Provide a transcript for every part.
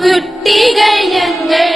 കുട്ടികൾ ഞങ്ങൾ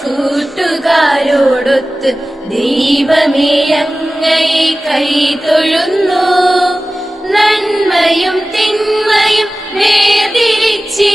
കൂട്ടുകാരോടൊത്ത് ദൈവമേ കൈ തൊഴുന്നു. നന്മയും തിന്മയും വേർതിരിച്ചിടുവാൻ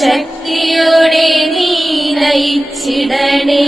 ശക്തിയോടെ നീ നയിച്ചിടണേ.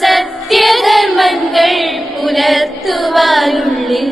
സത്യധർമ്മങ്ങൾ പുലർത്തുവാനുള്ളിൽ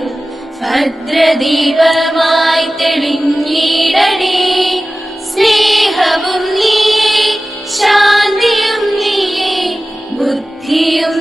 ഭദ്രദീപമായി തെളിഞ്ഞിടണേ.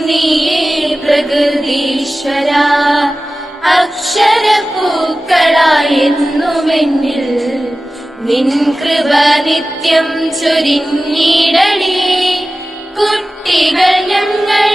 നീയേ പ്രകൃതീശ്വര. അക്ഷരപ്പൂക്കളായെന്നുമെന്നിൽ നിൻ കൃപ നിത്യം ചൊരിഞ്ഞിടണേ. കുട്ടികൾ ഞങ്ങൾ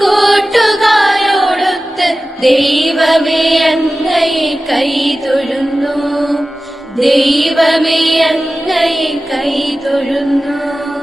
കൂട്ടുകാരോടൊത്ത് ദൈവമേ അങ്ങയെ കൈ തൊഴുന്നു. ദൈവമേ അങ്ങയെ കൈ തൊഴുന്നു.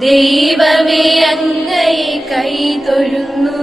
ദൈവമേ അങ്ങയെ കൈ തൊഴുന്നു